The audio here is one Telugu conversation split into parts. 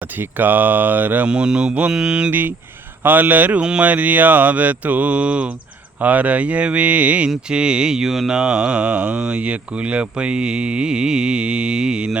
అధికారమును బొంది అలరు మర్యాదతో అరయవేంచేయునాయకులపైన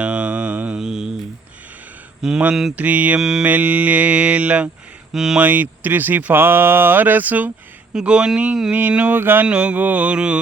మంత్రి ఎమ్మెల్యేల మైత్రి సిఫారసు గొని నిను గనుగోరు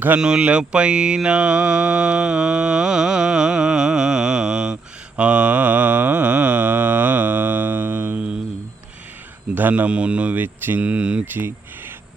ఘనులపైన. ఆ ధనమును వెచ్చించి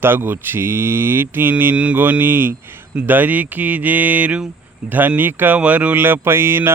తగు చీటి నిన్గొని దరికి చేరు ధనిక వరులపైన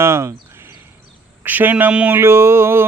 క్షణములో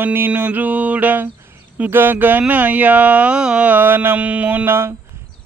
నిను చూడ గగనయానమ్మున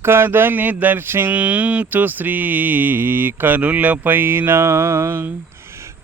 కదలి దర్శించు శ్రీ కరులపైన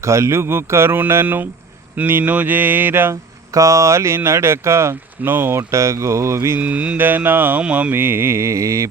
కలుగు కరుణను నిను చేరా కాలినడక నోట గోవిందనామమే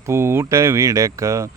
పూట విడక.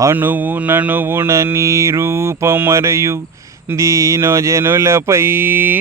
అణువు నణువున నీ రూపమరయు దీనజనులపై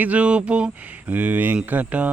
చూపు. వెంకటా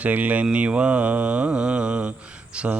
చల్లనివా సా